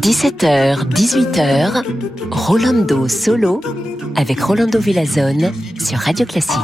17h, 18h, Rolando Solo avec Rolando Villazone sur Radio Classique.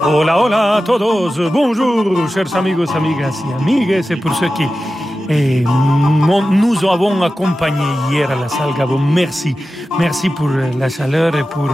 Hola, hola a todos. Bonjour, chers amigos, amigas y amigues. C'est pour ceux qui et nous avons accompagné hier à la salle Gabon. Merci. Merci pour la chaleur et pour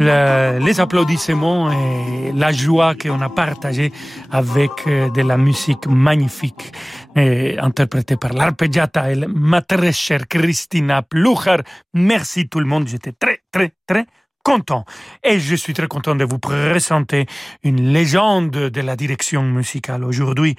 euh, les applaudissements et la joie qu'on a partagée avec euh, de la musique magnifique interprétée par l'arpeggiata et ma très chère Christina Plucher. Merci tout le monde. J'étais très, très, très content. Et je suis très content de vous présenter une légende de la direction musicale. Aujourd'hui,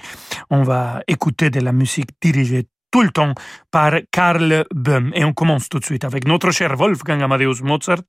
on va écouter de la musique dirigée tout le temps par Karl Böhm. Et on commence tout de suite avec notre cher Wolfgang Amadeus Mozart,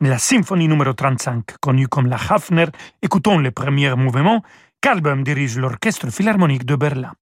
la symphonie numéro 35, connue comme la Hafner. Écoutons le premier mouvement. Karl Böhm dirige l'orchestre philharmonique de Berlin.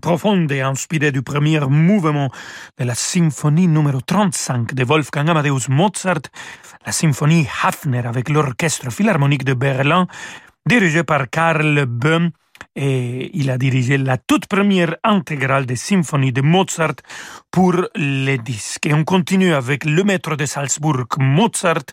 Profonde et inspirée du premier mouvement de la symphonie numéro 35 de Wolfgang Amadeus Mozart, la symphonie Hafner avec l'orchestre philharmonique de Berlin, dirigé par Karl Böhm, et il a dirigé la toute première intégrale des symphonies de Mozart pour les disques. Et on continue avec Le Maître de Salzbourg, Mozart,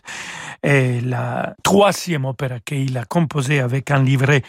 et la troisième opéra qu'il a composée avec un livret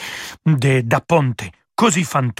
de Da Ponte. Così fan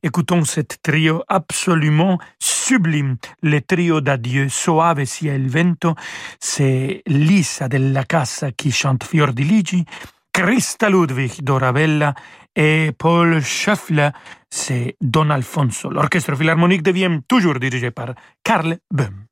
écoutons cet trio absolument sublime, le trio d'adieu Soave sia il vento, c'est Lisa della Casa qui chante Fior di Ligi, Christa Ludwig d'Orabella et Paul Schöffler, c'est Don Alfonso. L'orchestre philharmonique devient toujours dirigé par Karl Böhm.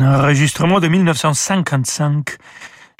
Enregistrement de 1955,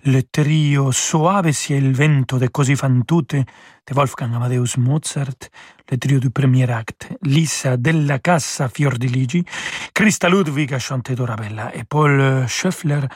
le trio Soave sia il vento de Così fan tutte de Wolfgang Amadeus Mozart, le trio du premier acte, Lisa della Cassa Fiordiligi, Christa Ludwig a chanté Dorabella et Paul Schöffler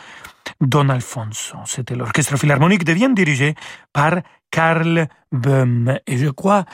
Don Alfonso. C'était l'orchestre philharmonique devient dirigé par Karl Böhm. Et je crois,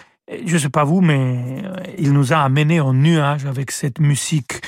je ne sais pas vous, mais il nous a amené en nuage avec cette musique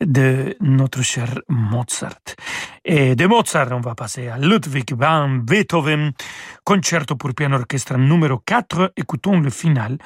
de notre cher Mozart. Et de Mozart, on va passer à Ludwig van Beethoven, concerto pour piano orchestre numéro 4. Écoutons le final.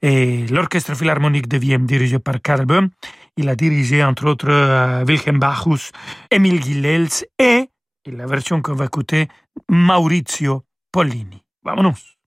Et l'orchestre philharmonique de Vienne, dirigé par Karl Böhm, il a dirigé entre autres euh, Wilhelm Bachus, Emil Gilels et, et la version qu'on va écouter, Maurizio Pollini. Vamonos!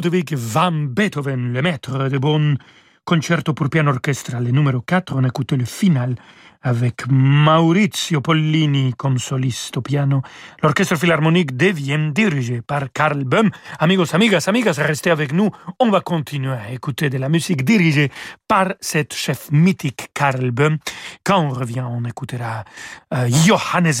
Ludwig van Beethoven, le maître de Bonn, concerto pour piano orchestral, le numéro 4, on a écouté le final avec Maurizio Pollini comme soliste au piano. L'orchestre philharmonique devient dirigé par Karl Böhm. Amigos, amigas, amigas, restez avec nous. On va continuer à écouter de la musique dirigée par cet chef mythique Karl Böhm. Quand on revient, on écoutera euh, Johannes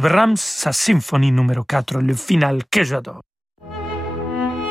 Brahms, sa symphonie numéro 4, le final que j'adore.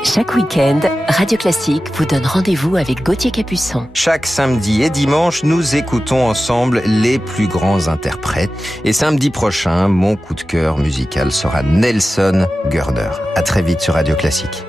Chaque week-end, Radio Classique vous donne rendez-vous avec Gauthier Capuçon. Chaque samedi et dimanche, nous écoutons ensemble les plus grands interprètes. Et samedi prochain, mon coup de cœur musical sera Nelson Gurder. À très vite sur Radio Classique.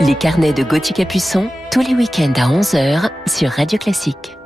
Les carnets de Gauthier Capuçon, tous les week-ends à 11h sur Radio Classique.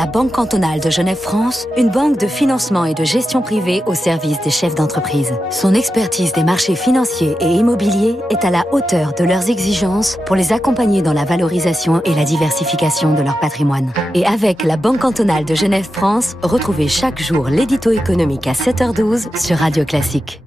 La Banque cantonale de Genève-France, une banque de financement et de gestion privée au service des chefs d'entreprise. Son expertise des marchés financiers et immobiliers est à la hauteur de leurs exigences pour les accompagner dans la valorisation et la diversification de leur patrimoine. Et avec la Banque cantonale de Genève-France, retrouvez chaque jour l'édito économique à 7h12 sur Radio Classique.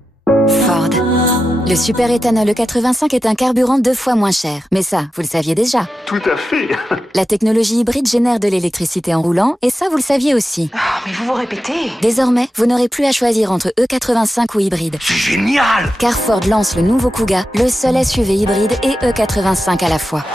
Le super éthanol 85 est un carburant deux fois moins cher. Mais ça, vous le saviez déjà. Tout à fait. La technologie hybride génère de l'électricité en roulant, et ça, vous le saviez aussi. Oh, mais vous vous répétez. Désormais, vous n'aurez plus à choisir entre E85 ou hybride. C'est génial Car Ford lance le nouveau Kuga, le seul SUV hybride et E85 à la fois.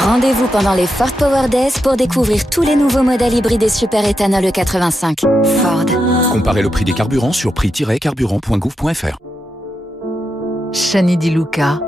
Rendez-vous pendant les Ford Power Days pour découvrir tous les nouveaux modèles hybrides et super éthanol E85. Ford. Comparez le prix des carburants sur prix-carburant.gouv.fr. Shani Di Luca,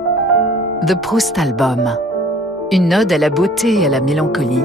The Proust Album. Une ode à la beauté et à la mélancolie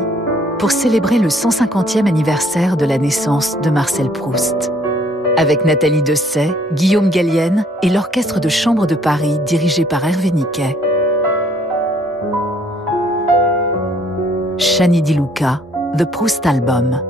pour célébrer le 150e anniversaire de la naissance de Marcel Proust. Avec Nathalie Dessay, Guillaume Gallienne et l'Orchestre de Chambre de Paris dirigé par Hervé Niquet. Shani Di Luca, The Proust Album.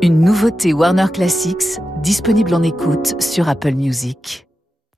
Une nouveauté Warner Classics disponible en écoute sur Apple Music.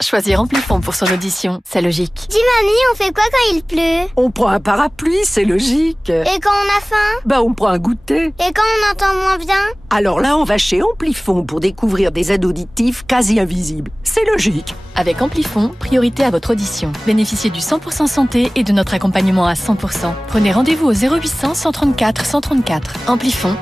Choisir Amplifon pour son audition, c'est logique. Dis mamie, on fait quoi quand il pleut? On prend un parapluie, c'est logique. Et quand on a faim? Bah on prend un goûter. Et quand on entend moins bien? Alors là, on va chez Amplifon pour découvrir des aides auditives quasi invisibles. C'est logique. Avec Amplifon, priorité à votre audition. Bénéficiez du 100% santé et de notre accompagnement à 100%. Prenez rendez-vous au 0800 134 134. Amplifon,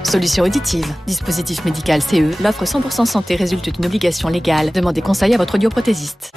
solution auditive. Dispositif médical CE, l'offre 100% santé résulte d'une obligation légale. Demandez conseil à votre audioprothésiste.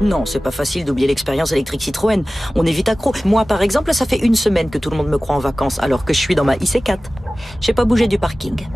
Non, c'est pas facile d'oublier l'expérience électrique Citroën. On est vite accro. Moi, par exemple, ça fait une semaine que tout le monde me croit en vacances, alors que je suis dans ma IC4. J'ai pas bougé du parking.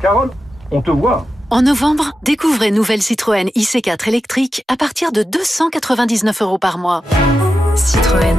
Carole, on te voit. En novembre, découvrez nouvelle Citroën IC4 électrique à partir de 299 euros par mois. Citroën.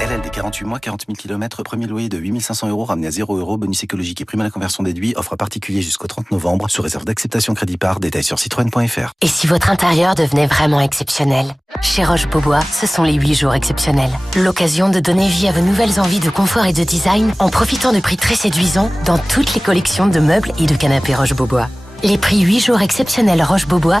LLD 48 mois, 40 000 km, premier loyer de 8500 euros ramené à 0 euros, bonus écologique et prime à la conversion déduit, offre particulier jusqu'au 30 novembre, sous réserve d'acceptation crédit par, détail sur citroën.fr. Et si votre intérieur devenait vraiment exceptionnel? Chez Roche-Beaubois, ce sont les 8 jours exceptionnels. L'occasion de donner vie à vos nouvelles envies de confort et de design en profitant de prix très séduisants dans toutes les collections de meubles et de canapés Roche-Beaubois. Les prix 8 jours exceptionnels Roche-Beaubois,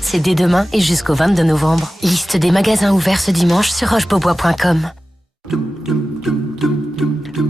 c'est dès demain et jusqu'au 22 novembre. Liste des magasins ouverts ce dimanche sur rochebeaubois.com.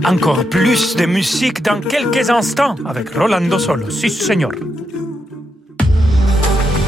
Encore plus de musique dans quelques instants avec Rolando Solo. Si, señor.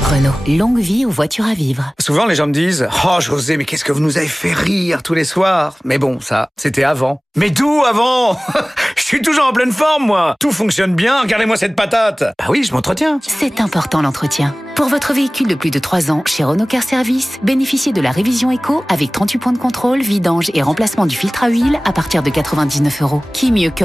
Renault, longue vie aux voitures à vivre. Souvent, les gens me disent Oh, José, mais qu'est-ce que vous nous avez fait rire tous les soirs Mais bon, ça, c'était avant. Mais d'où avant Je suis toujours en pleine forme, moi Tout fonctionne bien, regardez-moi cette patate Bah oui, je m'entretiens C'est important l'entretien. Pour votre véhicule de plus de 3 ans, chez Renault Car Service, bénéficiez de la révision éco avec 38 points de contrôle, vidange et remplacement du filtre à huile à partir de 99 euros. Qui mieux que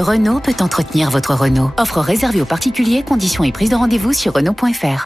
Renault peut entretenir votre Renault? Offre réservée aux particuliers, conditions et prise de rendez-vous sur Renault.fr.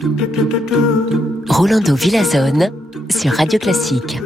Rolando Villazone sur Radio Classique.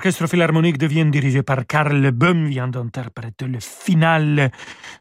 L'orchestre philharmonique de Vienne dirigé par Karl Böhm vient d'interpréter le final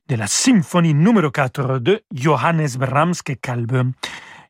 de la symphonie numéro 4 de Johannes Brahms que Karl Böhm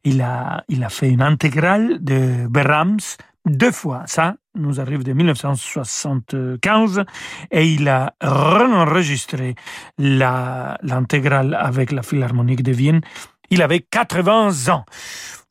il a, il a fait une intégrale de Brahms deux fois. Ça nous arrive de 1975 et il a enregistré l'intégrale avec la Philharmonique de Vienne. Il avait 80 ans.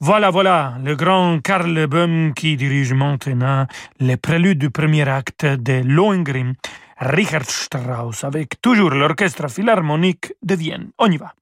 Voilà, voilà, le grand Karl Böhm qui dirige maintenant les préludes du premier acte de Lohengrin, Richard Strauss, avec toujours l'orchestre philharmonique de Vienne. On y va.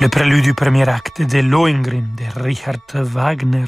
Le prélude du premier acte de Lohengrin de Richard Wagner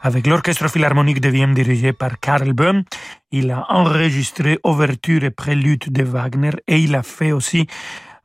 avec l'Orchestre Philharmonique de Vienne dirigé par Karl Böhm. Il a enregistré ouverture et prélude de Wagner et il a fait aussi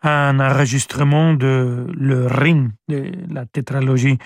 un enregistrement de Le Ring, de la tétralogie,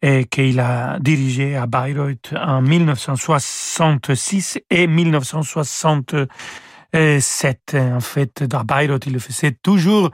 et qu'il a dirigé à Bayreuth en 1966 et 1967. En fait, à Bayreuth, il le faisait toujours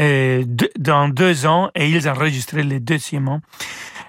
euh, dans deux ans et ils enregistraient les deuxièmement.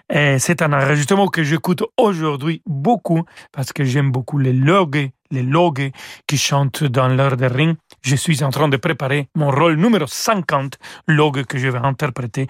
C'est un enregistrement que j'écoute aujourd'hui beaucoup parce que j'aime beaucoup les logs, les logs qui chantent dans l'heure de ring. Je suis en train de préparer mon rôle numéro 50, log que je vais interpréter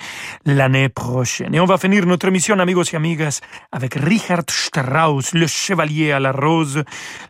l'année prochaine. Et on va finir notre émission, amigos et amigas, avec Richard Strauss, le chevalier à la rose,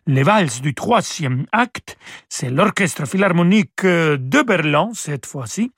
les valses du troisième acte. C'est l'orchestre philharmonique de Berlin cette fois-ci.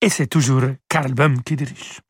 Et c'est toujours Karl Böhm qui dirige.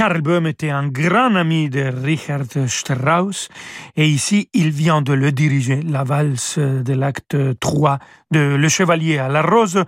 Karl Böhm était un grand ami de Richard Strauss et ici il vient de le diriger, la valse de l'acte 3 de Le Chevalier à la Rose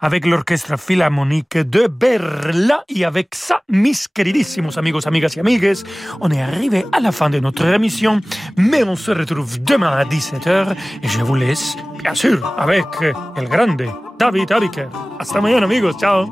avec l'orchestre philharmonique de Berlin et avec ça, mis queridísimos amigos, amigas y amigues, on est arrivé à la fin de notre émission, mais on se retrouve demain à 17h et je vous laisse, bien sûr, avec el grande David Abiker. Hasta mañana amigos, ciao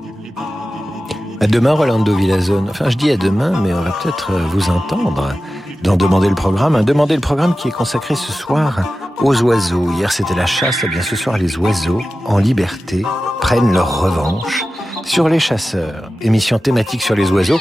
À demain, Rolando Villazone. Enfin, je dis à demain, mais on va peut-être euh, vous entendre dans Demander le programme. Un Demander le programme qui est consacré ce soir aux oiseaux. Hier, c'était la chasse. Eh bien, ce soir, les oiseaux, en liberté, prennent leur revanche sur les chasseurs. Émission thématique sur les oiseaux.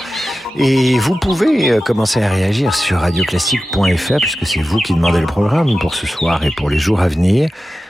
Et vous pouvez euh, commencer à réagir sur radioclassique.fr puisque c'est vous qui demandez le programme pour ce soir et pour les jours à venir.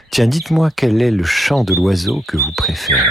Tiens, dites-moi quel est le chant de l'oiseau que vous préférez?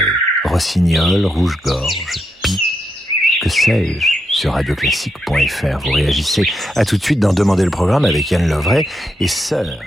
Rossignol, rouge-gorge, que sais-je sur radioclassique.fr. Vous réagissez à tout de suite dans Demander le programme avec Yann Lovray et Sœur